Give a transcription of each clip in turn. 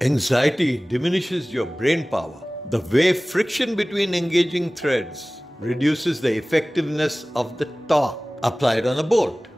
Anxiety diminishes your brain power. The way friction between engaging threads reduces the effectiveness of the torque applied on a bolt.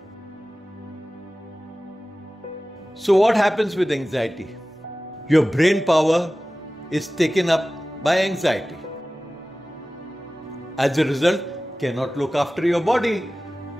So, what happens with anxiety? Your brain power is taken up by anxiety. As a result, cannot look after your body.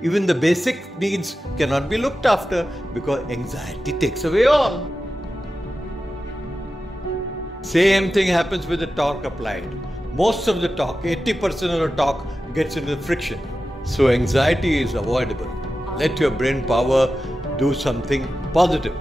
Even the basic needs cannot be looked after because anxiety takes away all. Same thing happens with the torque applied. Most of the torque, 80% of the torque gets into the friction. So anxiety is avoidable. Let your brain power do something positive.